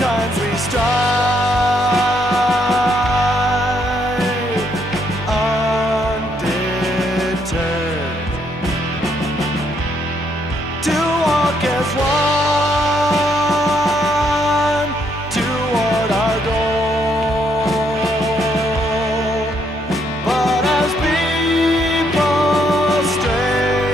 Sometimes we strive